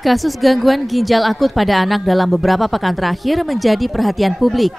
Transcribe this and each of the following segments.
Kasus gangguan ginjal akut pada anak dalam beberapa pekan terakhir menjadi perhatian publik.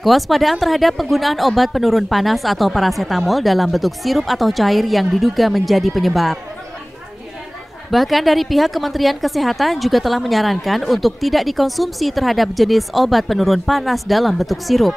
Kewaspadaan terhadap penggunaan obat penurun panas atau paracetamol dalam bentuk sirup atau cair yang diduga menjadi penyebab. Bahkan dari pihak Kementerian Kesehatan juga telah menyarankan untuk tidak dikonsumsi terhadap jenis obat penurun panas dalam bentuk sirup.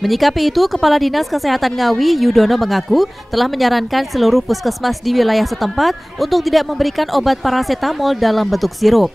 Menyikapi itu, Kepala Dinas Kesehatan Ngawi Yudono mengaku telah menyarankan seluruh puskesmas di wilayah setempat untuk tidak memberikan obat paracetamol dalam bentuk sirup.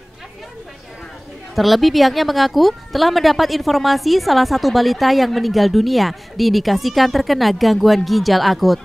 Terlebih pihaknya mengaku telah mendapat informasi salah satu balita yang meninggal dunia diindikasikan terkena gangguan ginjal akut.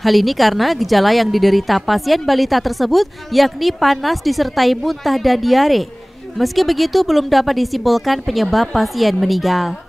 Hal ini karena gejala yang diderita pasien balita tersebut yakni panas disertai muntah dan diare. Meski begitu belum dapat disimpulkan penyebab pasien meninggal.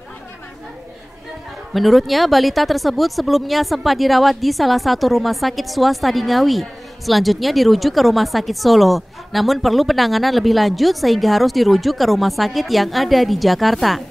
Menurutnya, balita tersebut sebelumnya sempat dirawat di salah satu rumah sakit swasta di Ngawi. Selanjutnya dirujuk ke rumah sakit Solo. Namun perlu penanganan lebih lanjut sehingga harus dirujuk ke rumah sakit yang ada di Jakarta.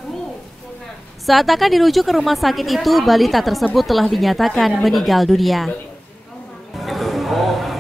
Saat akan dirujuk ke rumah sakit itu, balita tersebut telah dinyatakan meninggal dunia.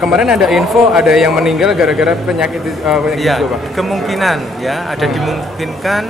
Kemarin ada info ada yang meninggal gara-gara penyakit, uh, penyakit ya, itu, Pak. kemungkinan ya ada dimungkinkan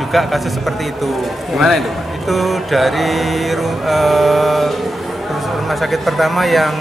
juga kasus seperti itu. Gimana itu? Itu dari eh, rumah sakit pertama yang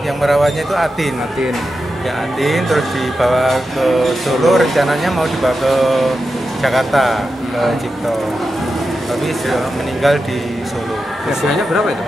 yang merawatnya itu Atin. Atin. Ya Atin terus dibawa ke Solo rencananya mau dibawa ke Jakarta ke Cipto. Tapi sudah meninggal di Solo. Usianya berapa itu?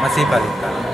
Masih balita.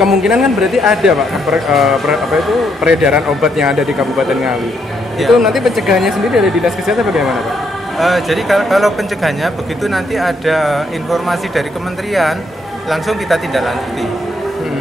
Kemungkinan kan berarti ada Pak per- eh, per- apa itu peredaran obat yang ada di Kabupaten Ngawi. Ya. Itu nanti pencegahannya sendiri dari Dinas Kesehatan bagaimana Pak? Eh, jadi kalau, kalau pencegahannya begitu nanti ada informasi dari kementerian langsung kita tindak lanjuti.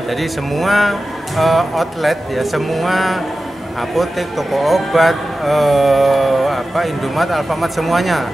Jadi semua eh, outlet ya semua apotek, toko obat, eh, apa Indomaret, Alfamart semuanya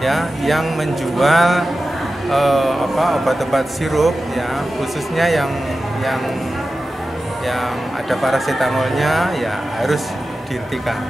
ya yang menjual apa obat-obat sirup ya khususnya yang yang yang ada paracetamolnya ya harus dihentikan.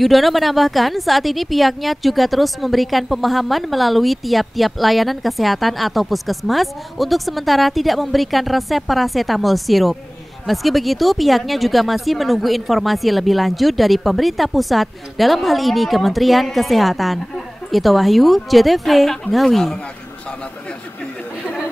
Yudono menambahkan saat ini pihaknya juga terus memberikan pemahaman melalui tiap-tiap layanan kesehatan atau puskesmas untuk sementara tidak memberikan resep paracetamol sirup. Meski begitu, pihaknya juga masih menunggu informasi lebih lanjut dari pemerintah pusat dalam hal ini Kementerian Kesehatan. Ito Wahyu, JTV, Ngawi. sana tadi asli.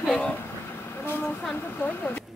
Kalau rumusan sepoi